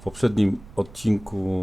W poprzednim odcinku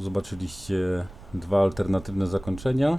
zobaczyliście dwa alternatywne zakończenia.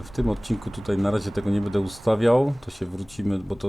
E, W tym odcinku tutaj na razie tego nie będę ustawiał, to się wrócimy, bo to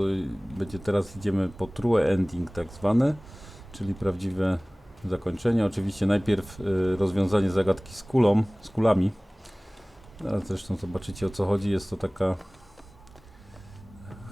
będzie teraz idziemy po true ending tak zwane, czyli prawdziwe zakończenie. Oczywiście najpierw y, rozwiązanie zagadki z kulą, z kulami. Zaraz zresztą zobaczycie o co chodzi. Jest to taka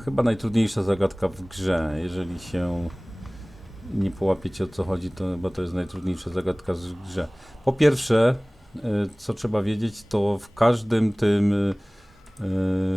chyba najtrudniejsza zagadka w grze. Jeżeli się nie połapiecie o co chodzi, to chyba to jest najtrudniejsza zagadka w grze. Po pierwsze, y, co trzeba wiedzieć, to w każdym tym, y,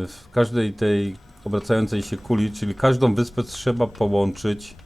w każdej tej obracającej się kuli, czyli każdą wyspę trzeba połączyć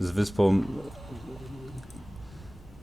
z wyspą.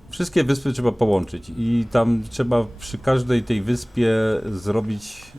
Wszystkie wyspy trzeba połączyć i tam trzeba przy każdej tej wyspie zrobić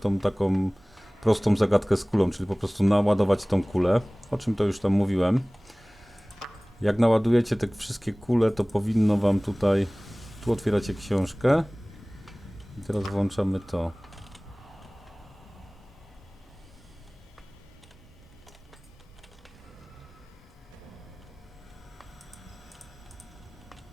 tą taką prostą zagadkę z kulą, czyli po prostu naładować tą kulę, o czym to już tam mówiłem. Jak naładujecie te wszystkie kule, to powinno wam tutaj, tu otwieracie książkę i teraz włączamy to.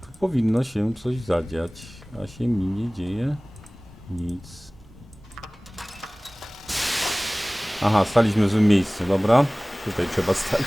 Tu powinno się coś zadziać, a się mi nie dzieje nic. Aha, staliśmy w złym miejscu, dobra. Tutaj trzeba stać.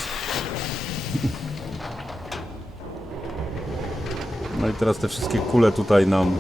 No i teraz te wszystkie kule tutaj nam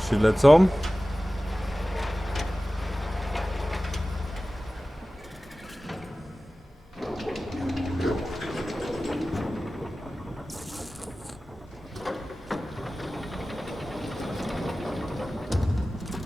przylecą.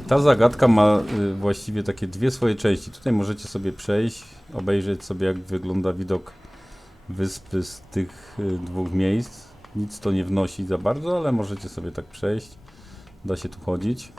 Ta zagadka ma y, właściwie takie dwie swoje części. Tutaj możecie sobie przejść, obejrzeć sobie jak wygląda widok wyspy z tych y, dwóch miejsc. Nic to nie wnosi za bardzo, ale możecie sobie tak przejść. Da się tu chodzić.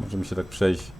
Możemy się tak przejść.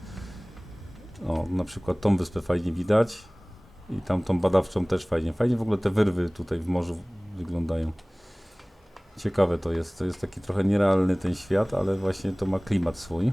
O, na przykład tą wyspę fajnie widać. I tamtą badawczą też fajnie. Fajnie w ogóle te wyrwy tutaj w morzu wyglądają. Ciekawe to jest. To jest taki trochę nierealny ten świat, ale właśnie to ma klimat swój.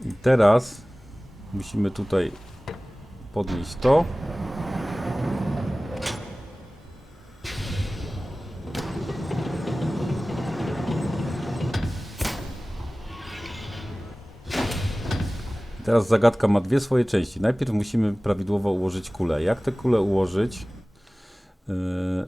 I teraz musimy tutaj podnieść to. Teraz zagadka ma dwie swoje części. Najpierw musimy prawidłowo ułożyć kulę. Jak tę kulę ułożyć? Yy,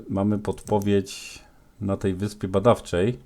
mamy podpowiedź na tej wyspie badawczej.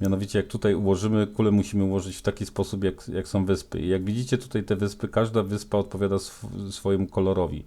Mianowicie jak tutaj ułożymy, kulę musimy ułożyć w taki sposób, jak, jak są wyspy. I jak widzicie tutaj te wyspy, każda wyspa odpowiada sw swojemu kolorowi.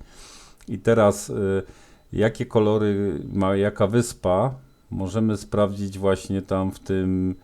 I teraz y, jakie kolory ma jaka wyspa, możemy sprawdzić właśnie tam w tym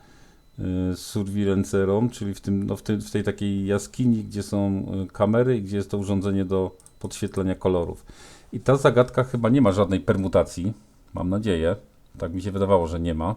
y, Surveillance czyli w, tym, no w, tym, w tej takiej jaskini, gdzie są y, kamery i gdzie jest to urządzenie do podświetlenia kolorów. I ta zagadka chyba nie ma żadnej permutacji, mam nadzieję. Tak mi się wydawało, że nie ma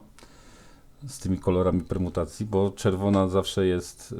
z tymi kolorami permutacji, bo czerwona zawsze jest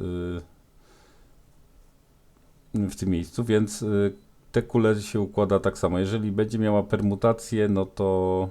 yy, w tym miejscu, więc yy, te kule się układa tak samo. Jeżeli będzie miała permutację, no to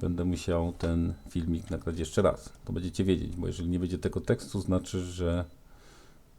będę musiał ten filmik nagrać jeszcze raz. To będziecie wiedzieć, bo jeżeli nie będzie tego tekstu, znaczy, że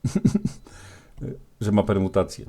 że ma permutację.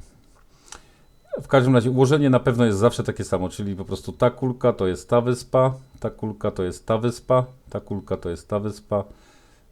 W każdym razie ułożenie na pewno jest zawsze takie samo, czyli po prostu ta kulka to jest ta wyspa, ta kulka to jest ta wyspa, ta kulka to jest ta wyspa,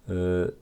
yy,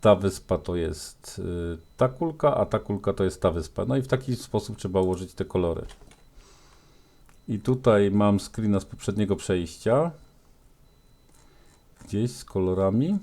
ta wyspa to jest yy, ta kulka, a ta kulka to jest ta wyspa. No i w taki sposób trzeba ułożyć te kolory. I tutaj mam screena z poprzedniego przejścia. Gdzieś z kolorami.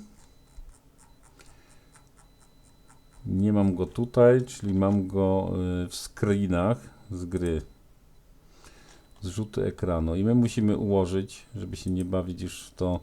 Nie mam go tutaj, czyli mam go y, w screenach z gry. Zrzuty ekranu. I my musimy ułożyć, żeby się nie bawić już w to,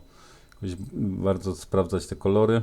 bardzo sprawdzać te kolory.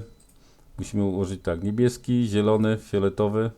Musimy ułożyć tak, niebieski, zielony, fioletowy,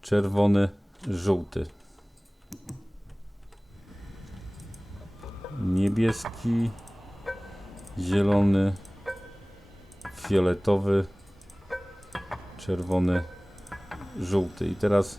czerwony, żółty. Niebieski, zielony, fioletowy, czerwony, żółty. I teraz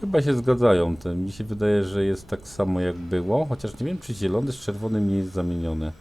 chyba się zgadzają. Te. Mi się wydaje, że jest tak samo jak było, chociaż nie wiem czy zielony z czerwonym nie jest zamieniony.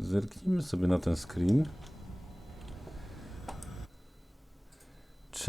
Zerknijmy sobie na ten screen.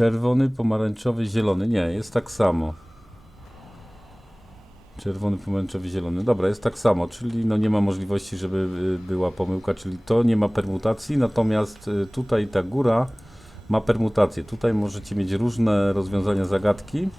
Czerwony, pomarańczowy, zielony. Nie, jest tak samo. Czerwony, pomarańczowy, zielony. Dobra, jest tak samo, czyli no nie ma możliwości, żeby y, była pomyłka, czyli to nie ma permutacji, natomiast y, tutaj ta góra ma permutację. Tutaj możecie mieć różne rozwiązania zagadki.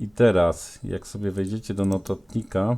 I teraz, jak sobie wejdziecie do notatnika,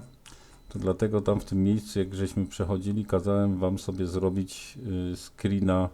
to dlatego tam w tym miejscu, jak żeśmy przechodzili, kazałem wam sobie zrobić y, screena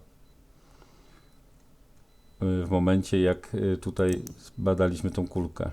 w momencie, jak y, tutaj badaliśmy tą kulkę.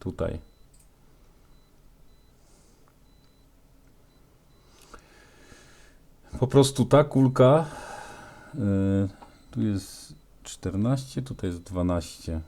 Tutaj. Po prostu ta kulka, y, tu jest 14, tutaj jest 12.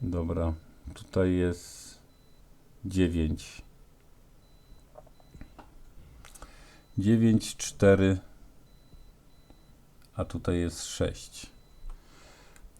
Dobra, tutaj jest 9. 9, 4, a tutaj jest 6.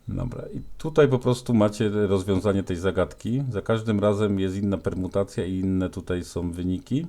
Dobra, i tutaj po prostu macie rozwiązanie tej zagadki. Za każdym razem jest inna permutacja i inne tutaj są wyniki.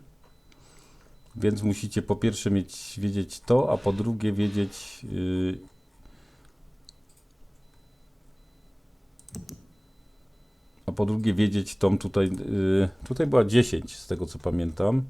Więc musicie po pierwsze mieć, wiedzieć to, a po drugie wiedzieć yy, a po drugie wiedzieć tą tutaj, yy, tutaj była 10 z tego co pamiętam.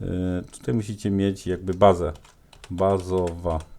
Yy, tutaj musicie mieć jakby bazę, bazowa.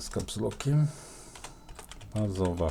Z kapsulokiem. Bazowa.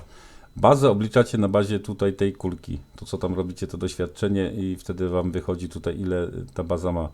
Bazę obliczacie na bazie tutaj tej kulki. To co tam robicie, to doświadczenie i wtedy wam wychodzi tutaj ile ta baza ma.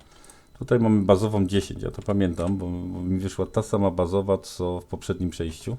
Tutaj mamy bazową 10, ja to pamiętam, bo, bo mi wyszła ta sama bazowa co w poprzednim przejściu.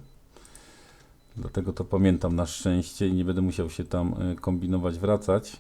Dlatego to pamiętam na szczęście i nie będę musiał się tam y, kombinować, wracać.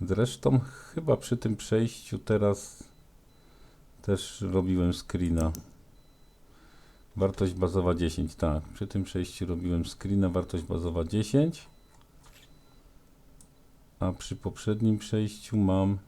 Zresztą chyba przy tym przejściu teraz też robiłem screena. Wartość bazowa 10, tak. Przy tym przejściu robiłem screena, wartość bazowa 10. A przy poprzednim przejściu mam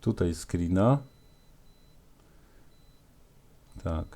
tutaj screena. Tak.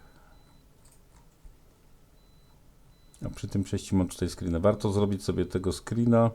A przy tym przejściu mam tutaj screena. Warto zrobić sobie tego screena,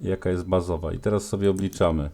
jaka jest bazowa. I teraz sobie obliczamy.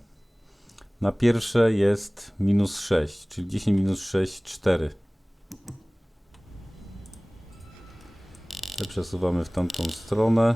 Na pierwsze jest minus 6, czyli 10 minus 6, 4. Te przesuwamy w tamtą stronę.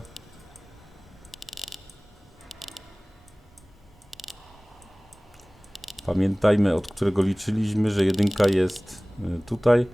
Pamiętajmy, od którego liczyliśmy, że jedynka jest y, tutaj.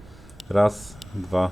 Raz, dwa,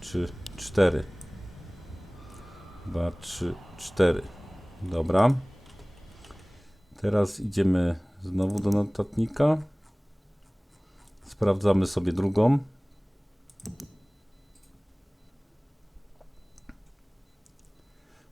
trzy, cztery. Dwa, trzy, cztery. Dobra. Teraz idziemy znowu do notatnika. Sprawdzamy sobie drugą.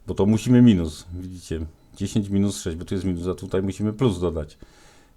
Bo to musimy minus, widzicie, 10 minus 6, bo tu jest minus, a tutaj musimy plus dodać.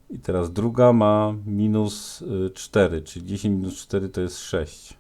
I teraz druga ma minus y, 4, czyli 10 minus 4 to jest 6.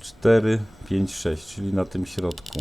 Cztery, pięć, sześć, czyli na tym środku.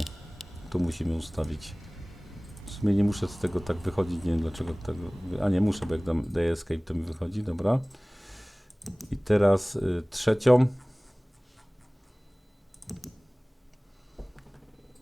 Musimy ustawić. W sumie nie muszę z tego tak wychodzić, nie wiem dlaczego tego. A nie muszę, bo jak dam daję escape, to mi wychodzi, dobra. I teraz y, trzecią.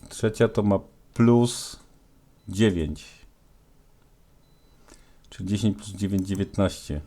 Trzecia to ma plus 9. Czyli 10 plus 9, 19.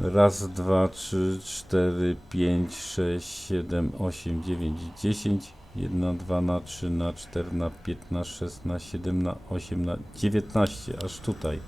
Raz, dwa, trzy, cztery, pięć, sześć, siedem, osiem, dziewięć, dziesięć. Jedna, dwa, na trzy, na cztery, na pięć, na sześć, na siedem, na osiem, na dziewiętnaście. Aż tutaj.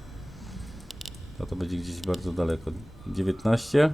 A to będzie gdzieś bardzo daleko. 19.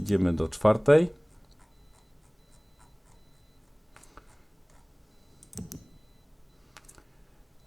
Idziemy do czwartej.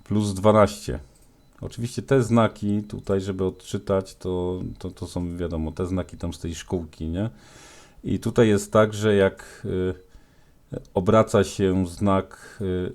Plus 12. Oczywiście te znaki tutaj, żeby odczytać, to, to, to są wiadomo, te znaki tam z tej szkółki, nie? I tutaj jest tak, że jak y, obraca się znak y,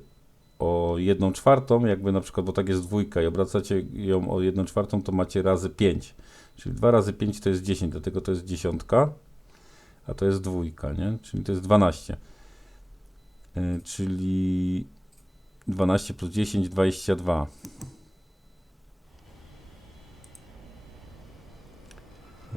o 1 czwartą, jakby na przykład, bo tak jest dwójka i obracacie ją o 1 czwartą, to macie razy 5. Czyli 2 razy 5 to jest 10, dlatego to jest dziesiątka, a to jest dwójka, nie? Czyli to jest 12. Y, czyli 12 plus 10, 22.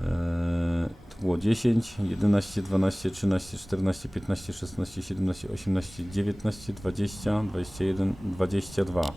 Eee, było 10, 11, 12, 13, 14, 15, 16, 17, 18, 19, 20, 21, 22.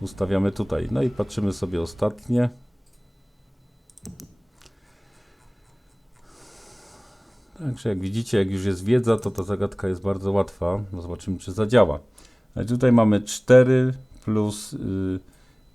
Ustawiamy tutaj. No i patrzymy sobie ostatnie. Także jak widzicie, jak już jest wiedza, to ta zagadka jest bardzo łatwa. No zobaczymy, czy zadziała. Ale tutaj mamy 4 plus y,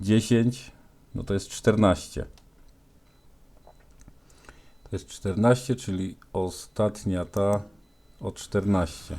10, no to jest 14. To jest 14, czyli ostatnia ta o 14.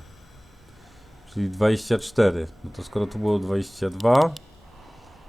Czyli 24. No to skoro tu było 22,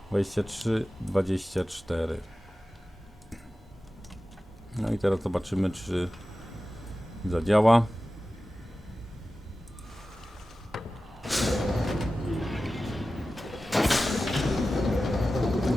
23, 24. No i teraz zobaczymy, czy zadziała.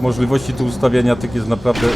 Możliwości tu ustawiania tych jest naprawdę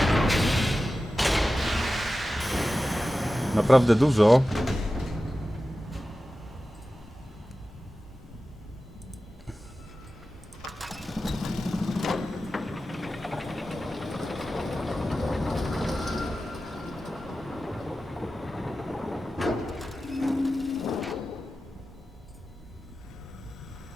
naprawdę dużo.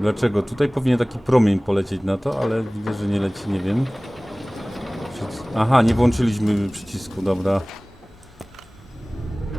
Dlaczego? Tutaj powinien taki promień polecieć na to, ale widzę, że nie leci, nie wiem. Przyc- Aha, nie włączyliśmy przycisku, dobra.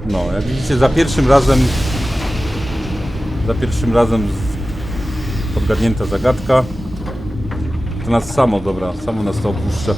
No, jak widzicie, za pierwszym razem za pierwszym razem podgadnięta zagadka. To nas samo, dobra, samo nas to opuszcza.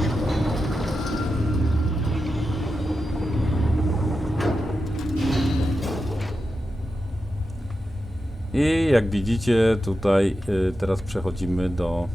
I jak widzicie, tutaj y, teraz przechodzimy do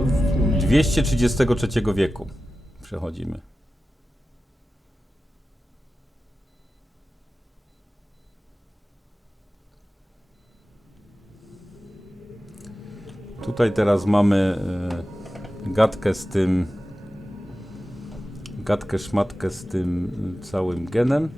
do 233 wieku przechodzimy. Tutaj teraz mamy y, gadkę z tym gadkę szmatkę z tym całym genem.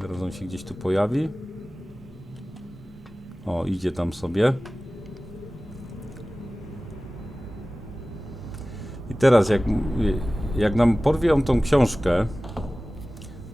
Zaraz on się gdzieś tu pojawi. O, idzie tam sobie. Teraz, jak, jak nam porwie on tą książkę,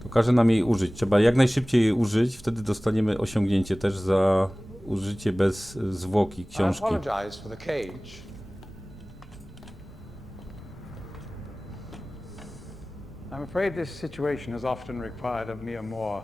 to każe nam jej użyć. Trzeba jak najszybciej jej użyć, wtedy dostaniemy osiągnięcie też za użycie bez zwłoki książki. I'm afraid this situation has often required of me a more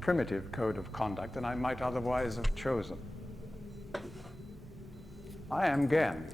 primitive code of conduct than I might otherwise have chosen. I am Gen.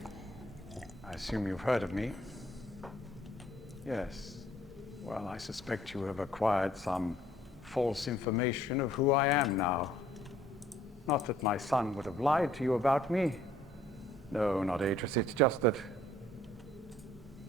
I assume you've heard of me. Yes. Well, I suspect you have acquired some false information of who I am now. Not that my son would have lied to you about me. No, not Atris. It's just that.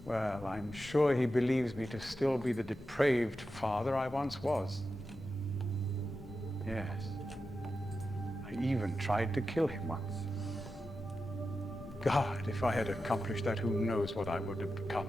Well, I'm sure he believes me to still be the depraved father I once was. Yes. I even tried to kill him once. God, if I had accomplished that, who knows what I would have become.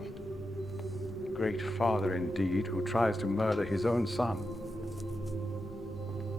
Great father indeed, who tries to murder his own son.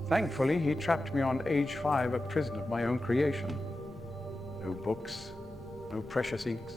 Thankfully, he trapped me on age five, a prison of my own creation. No books, no precious inks,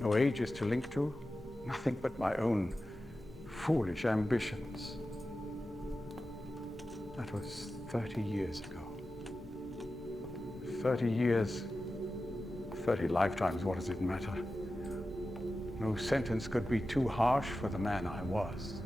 no ages to link to, nothing but my own foolish ambitions. That was 30 years ago. 30 years, 30 lifetimes, what does it matter? No sentence could be too harsh for the man I was.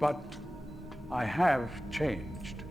But I have changed.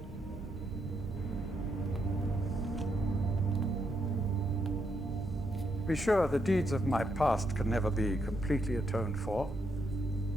Be sure the deeds of my past can never be completely atoned for,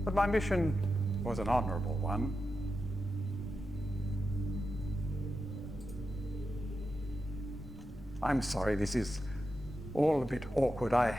but my mission was an honorable one. I'm sorry, this is all a bit awkward. I.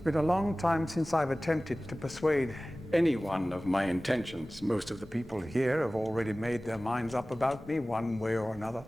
It's been a long time since I've attempted to persuade anyone of my intentions. Most of the people here have already made their minds up about me one way or another.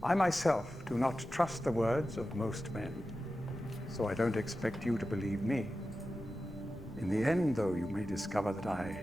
I myself do not trust the words of most men, so I don't expect you to believe me. In the end, though, you may discover that I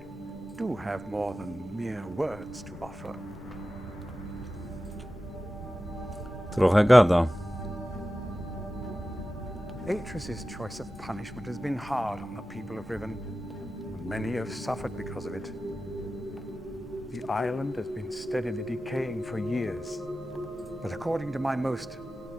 do have more than mere words to offer. Trochę gada. Atres's choice of punishment has been hard on the people of Riven. Many have suffered because of it. The island has been steadily decaying for years. But according to my most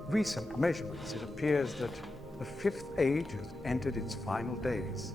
recent measurements, it appears that the Fifth Age has entered its final days.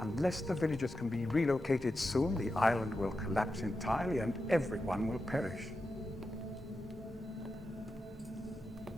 Unless the villagers can be relocated soon, the island will collapse entirely and everyone will perish.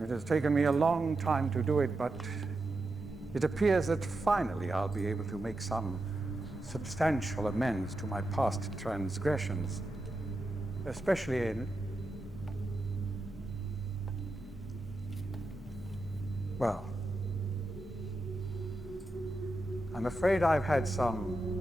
It has taken me a long time to do it, but it appears that finally I'll be able to make some substantial amends to my past transgressions, especially in. Well, I'm afraid I've had some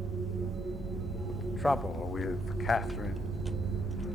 trouble with Catherine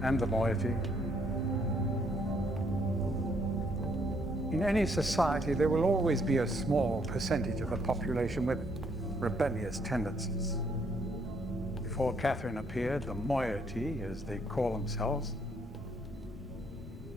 and the moiety. In any society, there will always be a small percentage of the population with rebellious tendencies. Before Catherine appeared, the moiety, as they call themselves,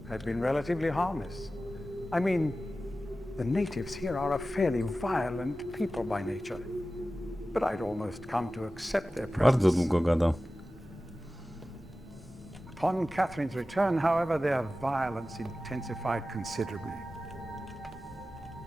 had been relatively harmless. I mean, the natives here are a fairly violent people by nature. But I'd almost come to accept their Bardzo presence. długo gada. Upon Catherine's return, however, their violence intensified considerably.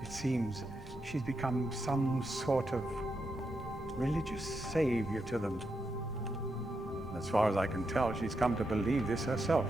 It seems she's become some sort of religious savior to them. As far as I can tell, she's come to believe this herself.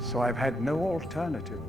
So I've had no alternative.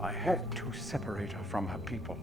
I had to separate her from her people.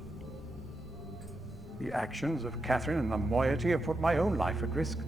The actions of Catherine and the moiety have put my own life at risk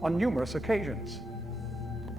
on numerous occasions.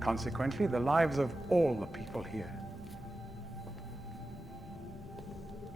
Consequently, the lives of all the people here.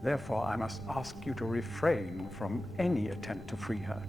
Therefore, I must ask you to refrain from any attempt to free her.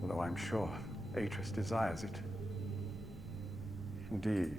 Although I'm sure Atreus desires it. Indeed,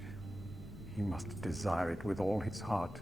he must desire it with all his heart.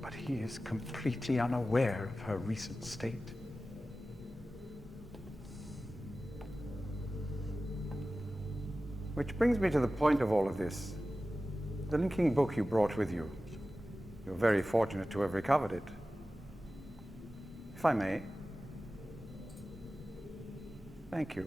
But he is completely unaware of her recent state. Which brings me to the point of all of this. The linking book you brought with you. You're very fortunate to have recovered it. If I may. Thank you.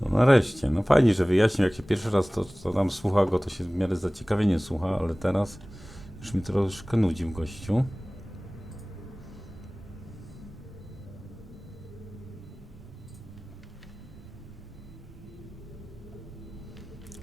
No nareszcie. No fajnie, że wyjaśnił. Jak się pierwszy raz to, to tam słucha go, to się w miarę zaciekawienie słucha, ale teraz już mi troszkę nudził gościu.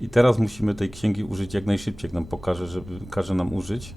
I teraz musimy tej księgi użyć jak najszybciej, jak nam pokaże, żeby każe nam użyć.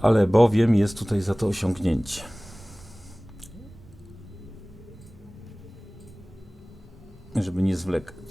Ale bowiem jest tutaj za to osiągnięcie. Żeby nie zwlekać.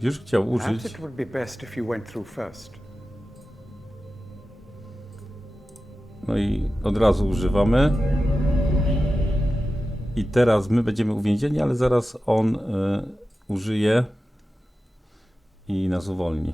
Już chciał Perhaps użyć. it would be best if you went through first. No i od razu używamy. I teraz my będziemy uwięzieni, ale zaraz on y, użyje i nas uwolni.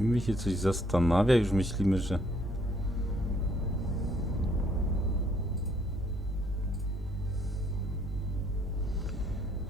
Mi się coś zastanawia, już myślimy, że.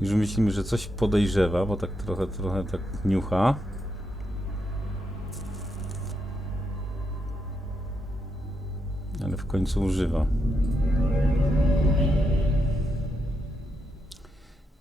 Już myślimy, że coś podejrzewa, bo tak trochę, trochę tak niucha. Ale w końcu używa.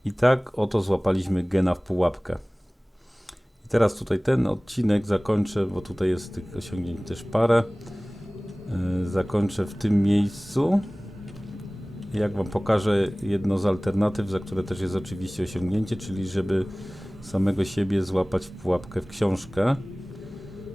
I tak oto złapaliśmy gena w pułapkę. I teraz tutaj ten odcinek zakończę, bo tutaj jest tych osiągnięć też parę. Yy, zakończę w tym miejscu. Jak Wam pokażę jedno z alternatyw, za które też jest oczywiście osiągnięcie, czyli żeby samego siebie złapać w pułapkę w książkę.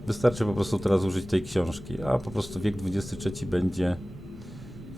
Wystarczy po prostu teraz użyć tej książki, a po prostu wiek XXIII będzie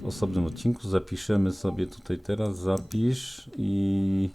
w osobnym odcinku. Zapiszemy sobie tutaj teraz, zapisz i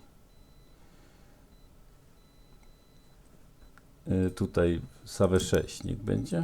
y, tutaj Sawę 6 niech będzie.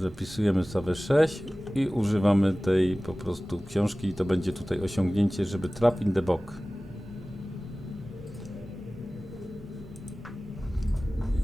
Zapisujemy Sawę 6 i używamy tej po prostu książki i to będzie tutaj osiągnięcie, żeby trap in the box.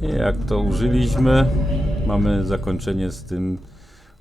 I jak to użyliśmy, mamy zakończenie z tym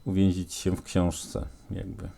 uwięzić się w książce, jakby.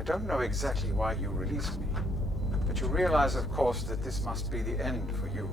I don't know exactly why you released me, but you realize, of course, that this must be the end for you.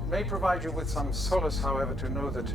It may provide you with some solace, however, to know that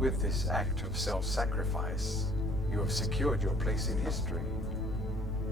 with this act of self sacrifice, you have secured your place in history.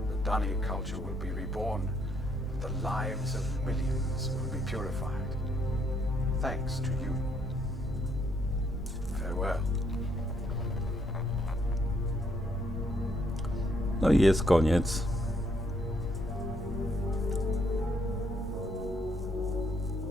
The Dunny culture will be reborn, the lives of millions will be purified. Thanks to you. Farewell. No i jest koniec.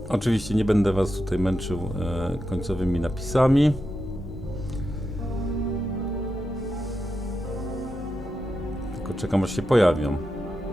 Oczywiście nie będę Was tutaj męczył e, końcowymi napisami. Tylko czekam aż się pojawią.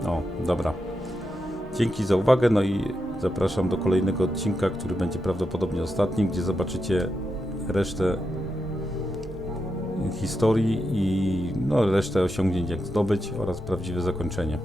O, dobra. Dzięki za uwagę, no i zapraszam do kolejnego odcinka, który będzie prawdopodobnie ostatnim, gdzie zobaczycie resztę historii i no, resztę osiągnięć, jak zdobyć oraz prawdziwe zakończenie.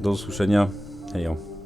Do usłyszenia. Hejo.